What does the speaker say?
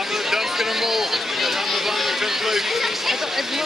i'm Moore. Ramadan the 10th Attends, aide-moi.